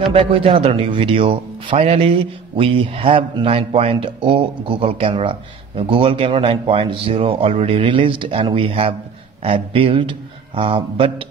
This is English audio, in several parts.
I'm back with another new video. Finally, we have 9.0 Google Camera. Google Camera 9.0 already released and we have a build. Uh, but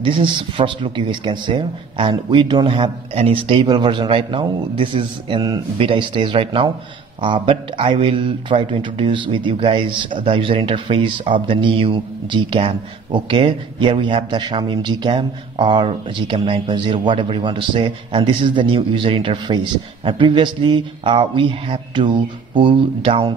this is first look you guys can say and we don't have any stable version right now. This is in beta stage right now uh, but I will try to introduce with you guys the user interface of the new Gcam. Okay here we have the Shamim Gcam or Gcam 9.0 whatever you want to say. And this is the new user interface. And previously uh, we have to pull down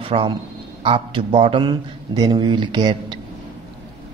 from up to bottom then we will get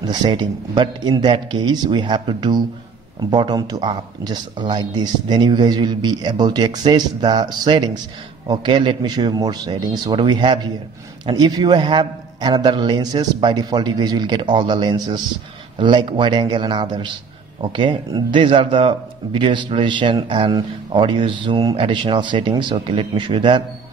the setting. But in that case we have to do bottom to up just like this. Then you guys will be able to access the settings. Okay let me show you more settings. What do we have here? And if you have another lenses by default you guys will get all the lenses like wide angle and others. Okay these are the video stabilization and audio zoom additional settings. Okay let me show you that.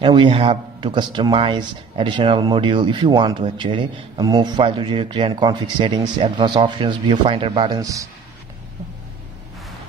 And we have to customize additional module if you want to actually. Move file to directory and config settings advanced options viewfinder buttons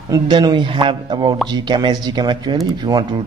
and then we have about gcam sgcam actually if you want to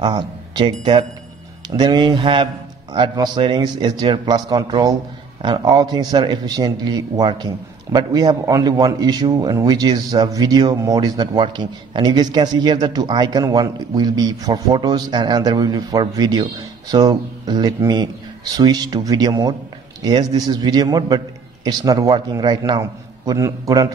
uh, check that. Then we have advanced settings HDR plus control and all things are efficiently working. But we have only one issue and which is uh, video mode is not working. And you guys can see here the two icon one will be for photos and another will be for video. So let me switch to video mode. Yes this is video mode but it's not working right now couldn't couldn't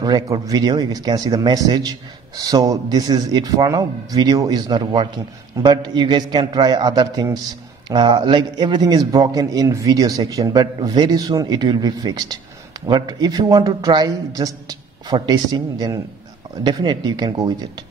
record video you can see the message. So this is it for now. Video is not working. But you guys can try other things. Uh, like everything is broken in video section but very soon it will be fixed. But if you want to try just for testing then definitely you can go with it.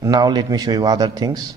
Now let me show you other things.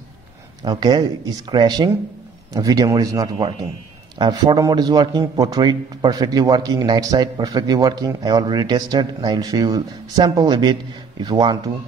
Okay it's crashing. Video mode is not working uh, photo mode is working portrait perfectly working night sight perfectly working. I already tested and i will show you sample a bit if you want to.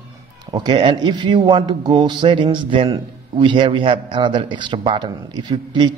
Okay and if you want to go settings then we here we have another extra button. If you click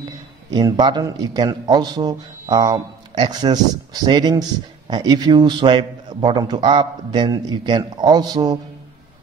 in button you can also uh, access settings. Uh, if you swipe bottom to up then you can also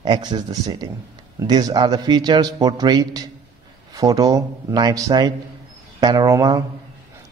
access the setting. These are the features portrait photo night sight panorama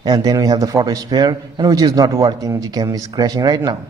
and then we have the photosphere and which is not working. Gcam is crashing right now.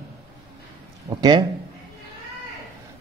Okay?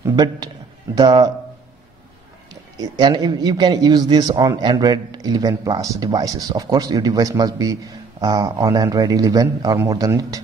But the and you can use this on android 11 plus devices. Of course your device must be uh, on android 11 or more than it.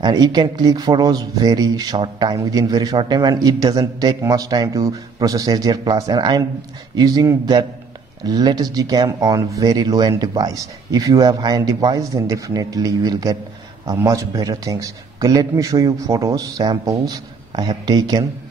And you can click photos very short time within very short time and it doesn't take much time to process HDR plus. And I'm using that latest Gcam on very low end device. If you have high end device then definitely you will get uh, much better things. Okay let me show you photos samples I have taken.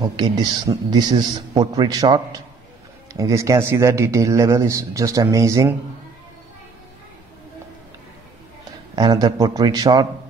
Okay this this is portrait shot. You guys can see the detail level is just amazing. Another portrait shot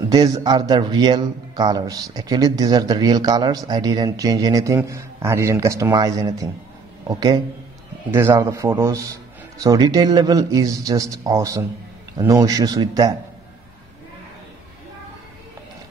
these are the real colors. Actually these are the real colors. I didn't change anything. I didn't customize anything. Okay? These are the photos. So detail level is just awesome. No issues with that.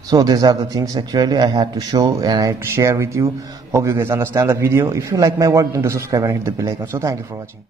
So these are the things actually i had to show and i had to share with you. Hope you guys understand the video. If you like my work then do subscribe and hit the bell icon. So thank you for watching